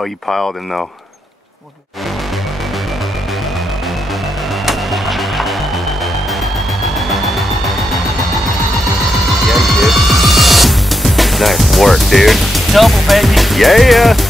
Oh, you piled him though. Yeah, you did. Nice work, dude. Double, baby. Yeah.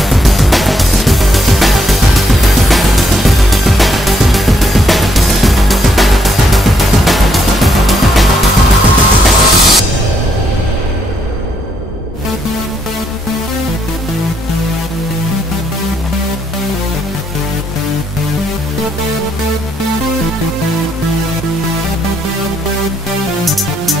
Thank